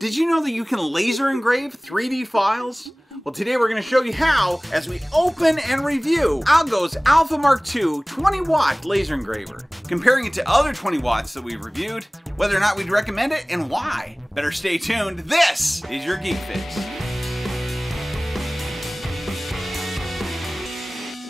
Did you know that you can laser engrave 3D files? Well, today we're going to show you how as we open and review Algo's Alpha Mark II 20 watt laser engraver, comparing it to other 20 watts that we've reviewed, whether or not we'd recommend it, and why. Better stay tuned. This is your Geek Fix.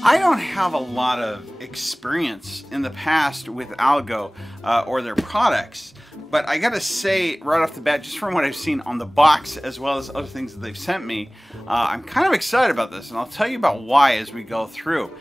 I don't have a lot of experience in the past with Algo uh, or their products, but I gotta say right off the bat, just from what I've seen on the box as well as other things that they've sent me, uh, I'm kind of excited about this, and I'll tell you about why as we go through.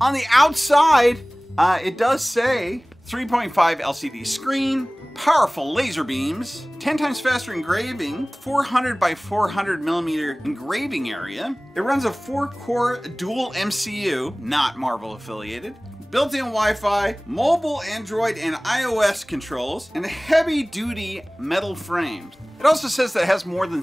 On the outside, uh, it does say 3.5 LCD screen, powerful laser beams, 10 times faster engraving, 400 by 400 millimeter engraving area. It runs a four core dual MCU, not Marvel affiliated, built-in Wi-Fi, mobile Android and iOS controls, and heavy duty metal frames. It also says that it has more than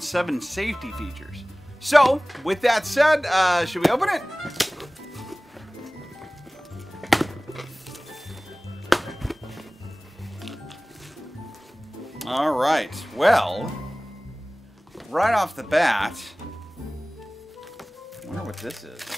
seven safety features. So, with that said, uh, should we open it? All right, well, right off the bat, I wonder what this is.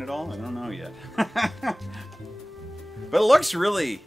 Important at all? I don't know yet. but it looks really,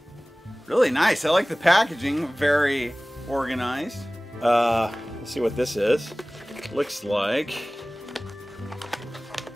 really nice. I like the packaging, very organized. Uh, let's see what this is. Looks like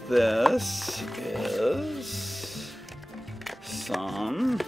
this is some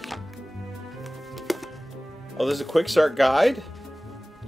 Oh, there's a quick start guide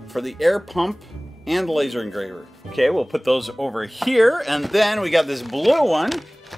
for the air pump and laser engraver. Okay, we'll put those over here, and then we got this blue one,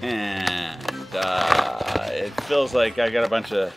and uh, it feels like I got a bunch of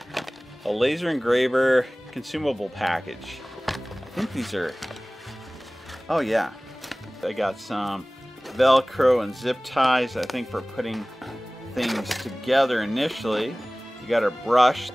a laser engraver consumable package. I think these are, oh yeah, I got some Velcro and zip ties, I think for putting things together initially. You got a brush,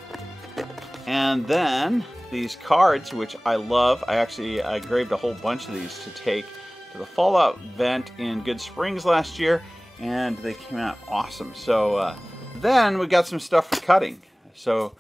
and then these cards, which I love. I actually I engraved a whole bunch of these to take to the Fallout vent in Goodsprings last year, and they came out awesome. So uh, then we got some stuff for cutting. So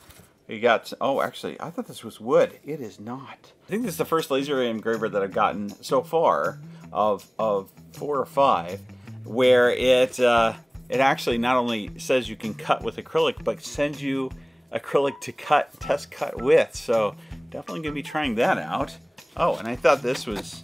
we got, oh, actually, I thought this was wood. It is not. I think this is the first laser engraver that I've gotten so far of, of four or five, where it, uh, it actually not only says you can cut with acrylic, but sends you acrylic to cut, test cut with. So definitely gonna be trying that out. Oh, and I thought this was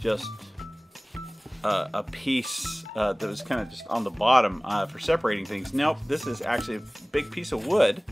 just a, a piece uh, that was kind of just on the bottom uh, for separating things. Nope, this is actually a big piece of wood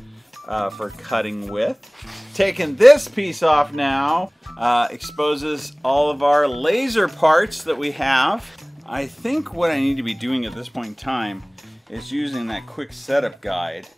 uh, for cutting with. Taking this piece off now uh, exposes all of our laser parts that we have. I think what I need to be doing at this point in time is using that quick setup guide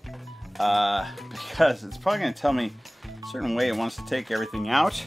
uh, because it's probably going to tell me a certain way it wants to take everything out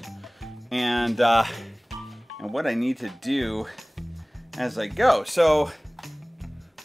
and, uh, and what I need to do as I go. So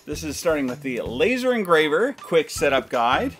this is starting with the laser engraver quick setup guide.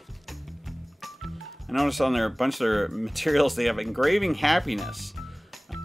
I noticed on there a bunch of their materials they have engraving happiness.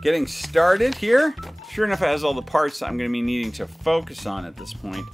Getting started here. Sure enough, it has all the parts I'm going to be needing to focus on at this point.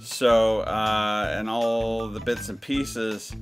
So, uh, and all the bits and pieces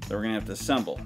that we're going to have to assemble.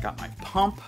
Got my pump.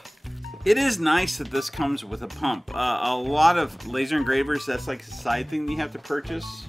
It is nice that this comes with a pump. Uh, a lot of laser engravers, that's like a side thing you have to purchase.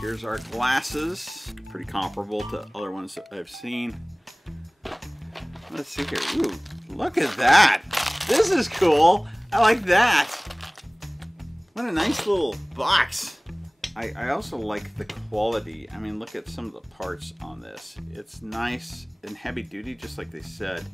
Here's our glasses. Pretty comparable to other ones that I've seen. Let's see here. Ooh, look at that. This is cool. I like that. What a nice little box. I, I also like the quality. I mean, look at some of the parts on this. It's nice and heavy duty, just like they said.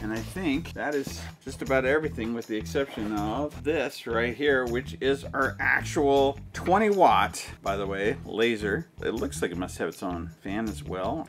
And I think that is just about everything with the exception of this right here, which is our actual 20 watt, by the way, laser. It looks like it must have its own fan as well.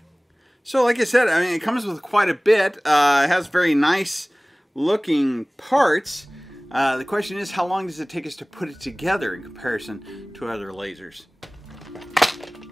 So like I said, I mean, it comes with quite a bit. Uh, it has very nice looking parts. Uh, the question is, how long does it take us to put it together in comparison to other lasers?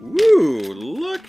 Woo, look.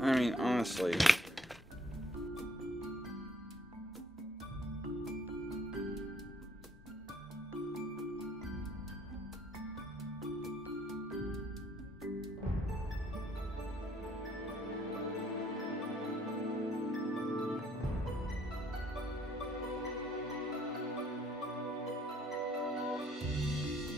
I mean, honestly.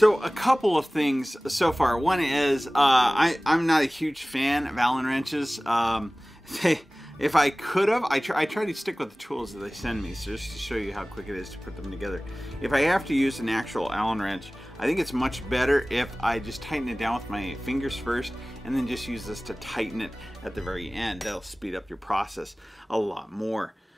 So a couple of things so far. One is uh, I, I'm not a huge fan of Allen wrenches. Um, they, if I could have, I try, I try to stick with the tools that they send me, so just to show you how quick it is to put them together. If I have to use an actual Allen wrench, I think it's much better if I just tighten it down with my fingers first and then just use this to tighten it at the very end. That'll speed up your process a lot more.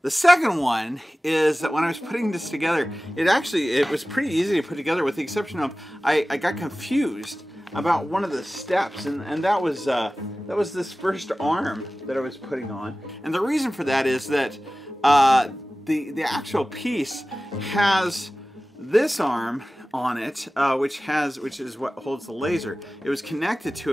The second one is that when I was putting this together, it actually, it was pretty easy to put together with the exception of I, I got confused about one of the steps and, and that was uh, that was this first arm that I was putting on. And the reason for that is that uh, the the actual piece has this arm on it, uh, which has which is what holds the laser. It was connected to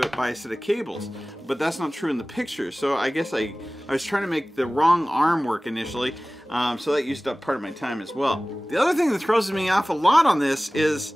it by a set of cables, but that's not true in the picture. So I guess I I was trying to make the wrong arm work initially, um, so that used up part of my time as well. The other thing that throws me off a lot on this is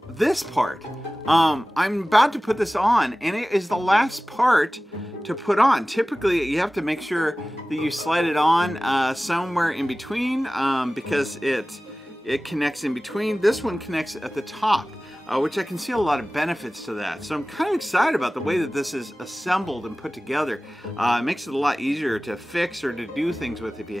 this part. Um, I'm about to put this on, and it is the last part to put on. Typically, you have to make sure that you slide it on uh, somewhere in between um, because it it connects in between. This one connects at the top, uh, which I can see a lot of benefits to that. So I'm kind of excited about the way that this is assembled and put together. Uh, it makes it a lot easier to fix or to do things with if you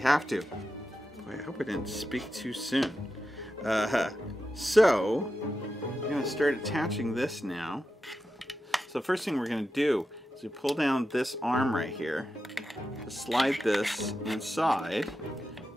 have to. Boy, I hope I didn't speak too soon. Uh, so, I'm going to start attaching this now. So the first thing we're going to do is we pull down this arm right here, slide this inside,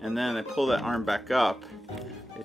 and then I pull that arm back up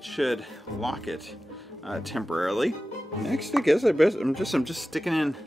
it should lock it uh, temporarily. Next, I guess I bet I'm just I'm just sticking in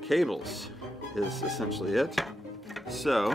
cables is essentially it. So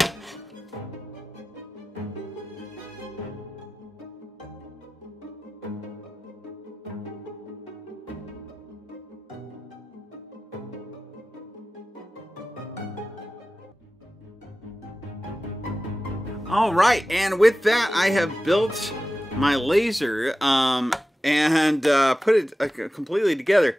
All right, and with that, I have built my laser um, and uh, put it uh, completely together.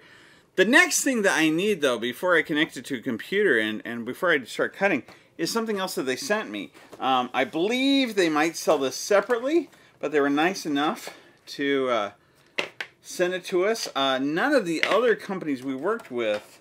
The next thing that I need though before I connect it to a computer and, and before I start cutting is something else that they sent me. Um, I believe they might sell this separately, but they were nice enough to uh, send it to us. Uh, none of the other companies we worked with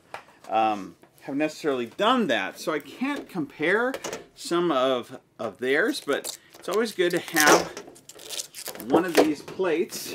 um, have necessarily done that, so I can't compare some of, of theirs, but it's always good to have one of these plates.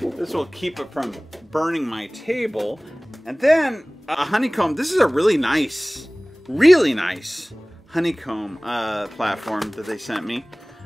This will keep it from burning my table. And then a honeycomb. This is a really nice, really nice honeycomb uh, platform that they sent me.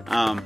Um,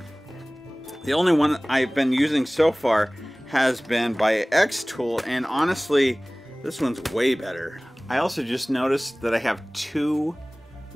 the only one I've been using so far has been by Xtool, and honestly, this one's way better. I also just noticed that I have two,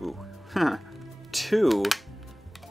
ooh, two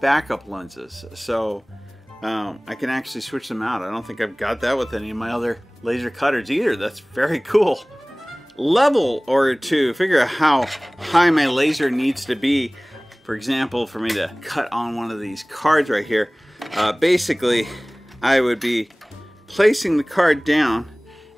backup lenses. So um, I can actually switch them out. I don't think I've got that with any of my other laser cutters either. That's very cool. Level or to figure out how high my laser needs to be. For example, for me to cut on one of these cards right here. Uh, basically, I would be placing the card down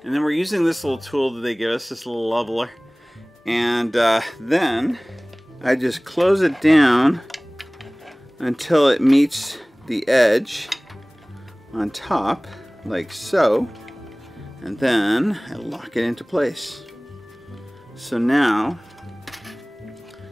and then we're using this little tool that they give us, this little leveler. And uh, then I just close it down until it meets the edge on top like so and then I lock it into place. So now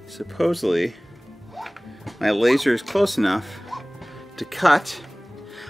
supposedly my laser is close enough to cut.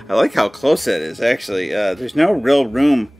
I like how close that is actually. Uh, there's no real room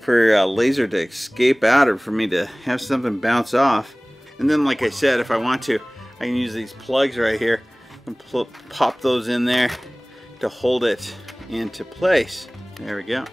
for a laser to escape out or for me to have something bounce off and then like I said if I want to I can use these plugs right here and pop those in there to hold it into place. There we go.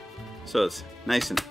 So it's nice and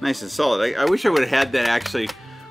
nice and solid. I, I wish I would have had that actually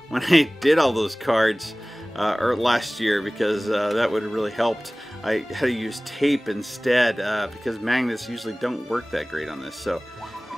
when I did all those cards uh, or last year because uh, that would have really helped. I had to use tape instead uh, because magnets usually don't work that great on this. So,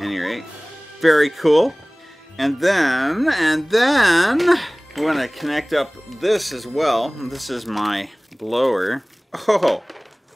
any rate, very cool. And then, and then, we're going to connect up this as well. This is my blower. Oh,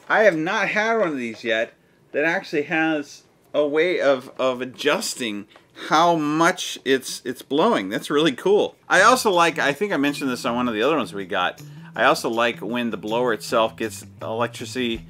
I have not had one of these yet that actually has a way of, of adjusting how much it's it's blowing. That's really cool. I also like, I think I mentioned this on one of the other ones we got, I also like when the blower itself gets electricity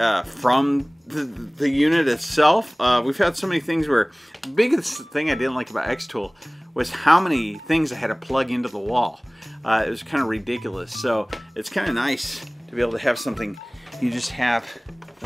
uh, from the, the unit itself. Uh, we've had so many things where biggest thing I didn't like about Xtool was how many things I had to plug into the wall. Uh, it was kind of ridiculous. So it's kind of nice to be able to have something you just have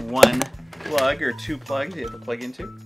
one plug or two plugs you have to plug into.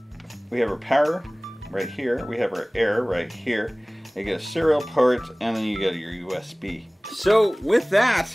We have our power right here. We have our air right here. You get a serial port and then you get your USB. So with that,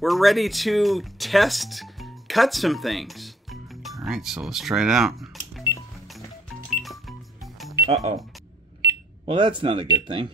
we're ready to test, cut some things. All right, so let's try it out. Uh-oh. Well, that's not a good thing.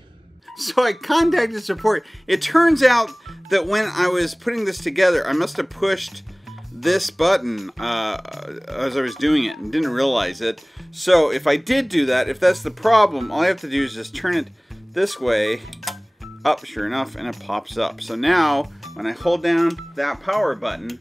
So I contacted support. It turns out that when I was putting this together, I must have pushed this button uh, as I was doing it and didn't realize it. So if I did do that, if that's the problem, all I have to do is just turn it this way up, sure enough, and it pops up. So now, when I hold down that power button,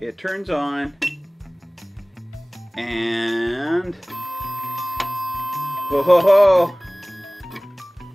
it turns on, and ho ho ho.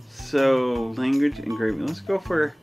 So language engraving. Let's go for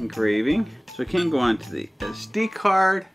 engraving. So I can go onto the SD card,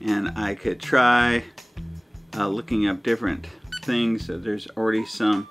and I could try uh, looking up different things. So there's already some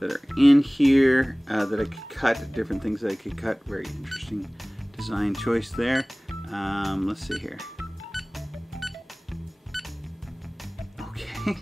that are in here uh, that I could cut, different things that I could cut. Very interesting design choice there. Um, let's see here. Okay.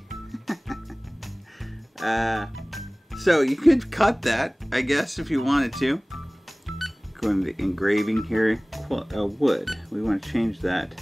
uh, so you could cut that, I guess, if you wanted to. Go into engraving here, uh, wood. We want to change that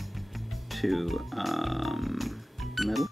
to um, metal.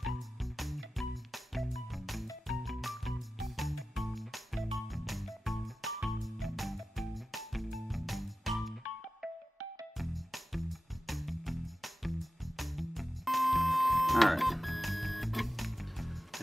All right.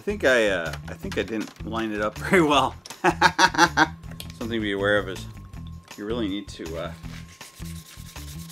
I think I, uh, I think I didn't line it up very well. Something to be aware of is you really need to uh,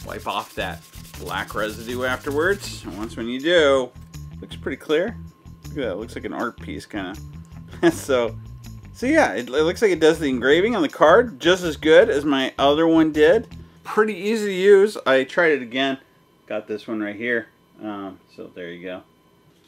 wipe off that black residue afterwards. And once when you do, looks pretty clear. Look at that, it looks like an art piece kind of. so, so yeah, it, it looks like it does the engraving on the card just as good as my other one did. Pretty easy to use. I tried it again. Got this one right here. Um, so there you go.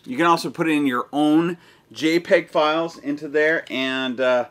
You can also put in your own JPEG files into there, and uh,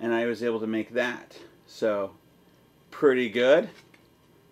and I was able to make that. So pretty good,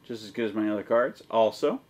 just as good as my other cards. Also,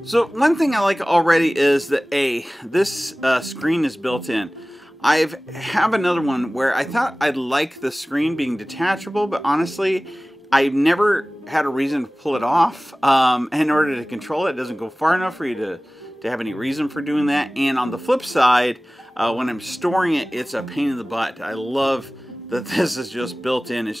so one thing I like already is that a this uh, screen is built in. I have another one where I thought I'd like the screen being detachable, but honestly, I've never had a reason to pull it off. Um, in order to control it, it doesn't go far enough for you to, to have any reason for doing that. And on the flip side, uh, when I'm storing it, it's a pain in the butt. I love that this is just built in. It's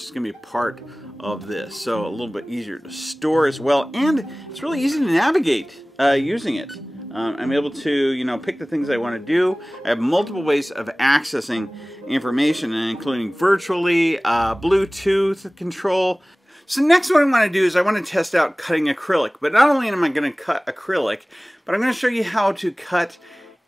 just going to be part of this. So a little bit easier to store as well. And it's really easy to navigate uh, using it. Um, I'm able to, you know, pick the things I want to do. I have multiple ways of accessing information, including virtually, uh, Bluetooth control. So next what I want to do is I want to test out cutting acrylic. But not only am I going to cut acrylic, but I'm going to show you how to cut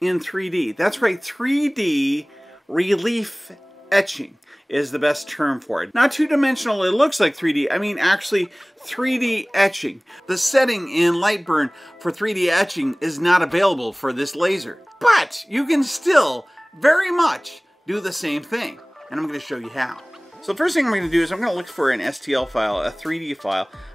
in 3D. That's right, 3D relief etching is the best term for it. Not two-dimensional, it looks like 3D. I mean actually 3D etching. The setting in Lightburn for 3D etching is not available for this laser. But you can still very much do the same thing. And I'm going to show you how. So the first thing I'm going to do is I'm going to look for an STL file, a 3D file.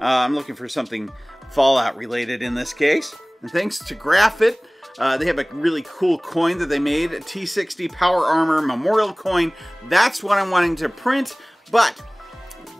Uh, I'm looking for something Fallout related in this case. And thanks to Graphit, uh, they have a really cool coin that they made, a T60 Power Armor Memorial Coin. That's what I'm wanting to print, but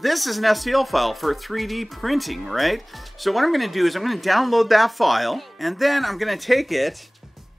this is an STL file for 3D printing, right? So what I'm going to do is I'm going to download that file, and then I'm going to take it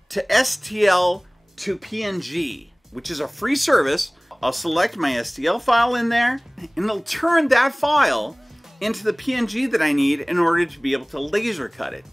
to STL to PNG, which is a free service. I'll select my STL file in there, and it'll turn that file into the PNG that I need in order to be able to laser cut it.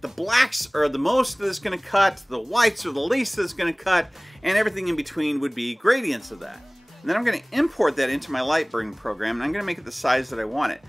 The blacks are the most that's going to cut, the whites are the least that's going to cut, and everything in between would be gradients of that. And then I'm going to import that into my Lightburn program, and I'm going to make it the size that I want it.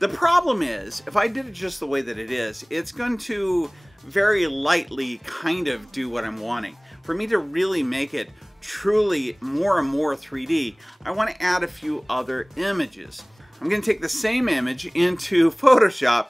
The problem is, if I did it just the way that it is, it's going to very lightly kind of do what I'm wanting. For me to really make it truly more and more 3D, I want to add a few other images. I'm going to take the same image into Photoshop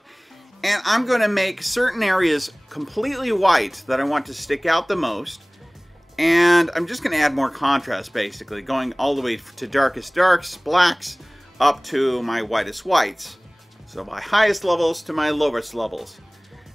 And I'm going to make certain areas completely white that I want to stick out the most. And I'm just going to add more contrast, basically, going all the way to darkest darks, blacks, up to my whitest whites. So my highest levels to my lowest levels.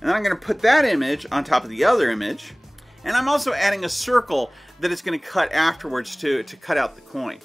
And then I'm going to put that image on top of the other image. And I'm also adding a circle that it's going to cut afterwards to, to cut out the coin.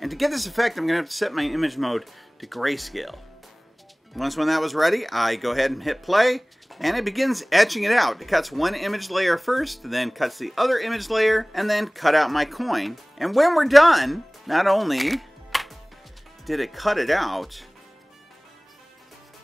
And to get this effect, I'm going to have to set my image mode to grayscale. Once when that was ready, I go ahead and hit play, and it begins etching it out. It cuts one image layer first, then cuts the other image layer, and then cut out my coin. And when we're done, not only did it cut it out,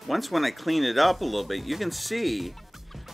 once when I clean it up a little bit, you can see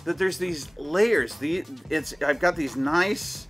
that there's these layers. The it's I've got these nice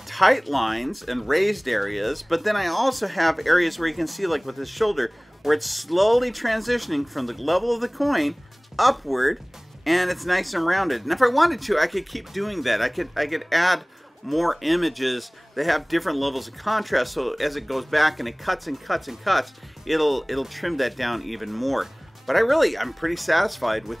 tight lines and raised areas, but then I also have areas where you can see like with this shoulder where it's slowly transitioning from the level of the coin upward and it's nice and rounded. And if I wanted to, I could keep doing that. I could I could add more images that have different levels of contrast so as it goes back and it cuts and cuts and cuts, it'll it'll trim that down even more. But I really I'm pretty satisfied with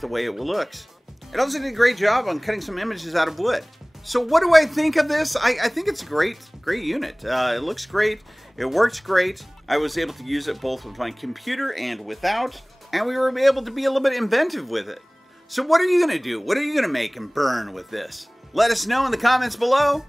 the way it looks. It also did a great job on cutting some images out of wood. So what do I think of this? I, I think it's a great, great unit. Uh, it looks great. It works great. I was able to use it both with my computer and without. And we were able to be a little bit inventive with it. So what are you going to do? What are you going to make and burn with this? Let us know in the comments below.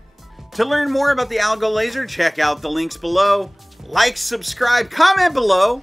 To learn more about the AlgoLaser, check out the links below. Like, subscribe, comment below.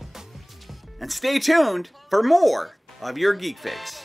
And stay tuned for more of your Geek Fix.